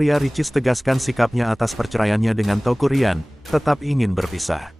Ria Ricis tegaskan sikapnya atas perceraiannya dengan Teuku Rian, tetap ingin berpisah.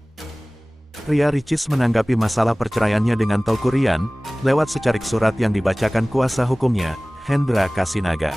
Ria Ricis menanggapi masalah perceraiannya dengan Teuku Rian, lewat secarik surat yang dibacakan kuasa hukumnya, Hendra Kasinaga.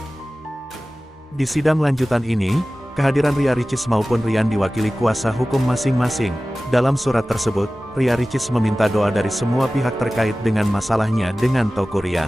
Di sidang lanjutan ini, kehadiran Ria Ricis maupun Rian diwakili kuasa hukum masing-masing. Dalam surat tersebut, Ria Ricis meminta doa dari semua pihak terkait dengan masalahnya dengan Teuku Rian.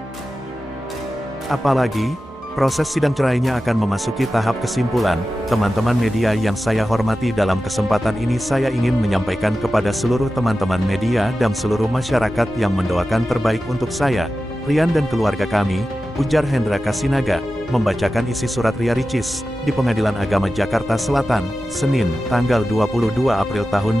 Apalagi, proses sidang cerainya akan memasuki tahap kesimpulan. Teman-teman media yang saya hormati dalam kesempatan ini saya ingin menyampaikan kepada seluruh teman-teman media dan seluruh masyarakat yang mendoakan terbaik untuk saya, Rian dan keluarga kami, ujar Hendra Kasinaga, membacakan isi surat Ria Ricis, di Pengadilan Agama Jakarta Selatan, Senin, tanggal 22 April tahun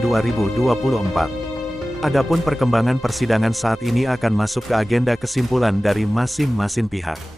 2024. Adapun perkembangan persidangan saat ini akan masuk ke agenda kesimpulan dari masing-masing pihak.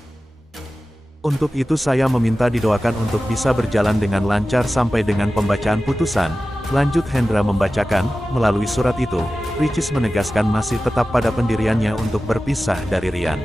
Untuk itu saya meminta didoakan untuk bisa berjalan dengan lancar sampai dengan pembacaan putusan, lanjut Hendra membacakan, melalui surat itu, Ricis menegaskan masih tetap pada pendiriannya untuk berpisah dari Rian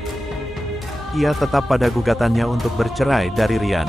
ia tetap pada gugatannya untuk bercerai dari Rian.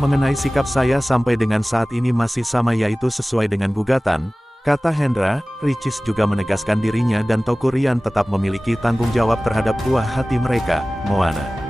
Mengenai sikap saya sampai dengan saat ini masih sama yaitu sesuai dengan gugatan, kata Hendra, Ricis juga menegaskan dirinya dan Toku Rian tetap memiliki tanggung jawab terhadap buah hati mereka, Moana.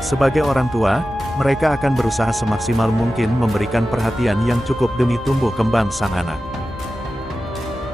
Sebagai orang tua, mereka akan berusaha semaksimal mungkin memberikan perhatian yang cukup demi tumbuh kembang sang anak.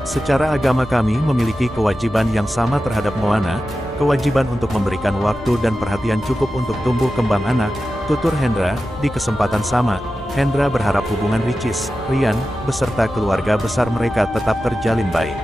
Secara agama kami memiliki kewajiban yang sama terhadap Moana, kewajiban untuk memberikan waktu dan perhatian cukup untuk tumbuh kembang anak, tutur Hendra, di kesempatan sama, Hendra berharap hubungan Ricis, Rian, beserta keluarga besar mereka tetap terjalin baik.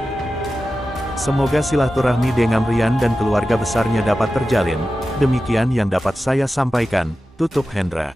Semoga silaturahmi dengan Rian dan keluarga besarnya dapat terjalin, demikian yang dapat saya sampaikan, tutup Hendra.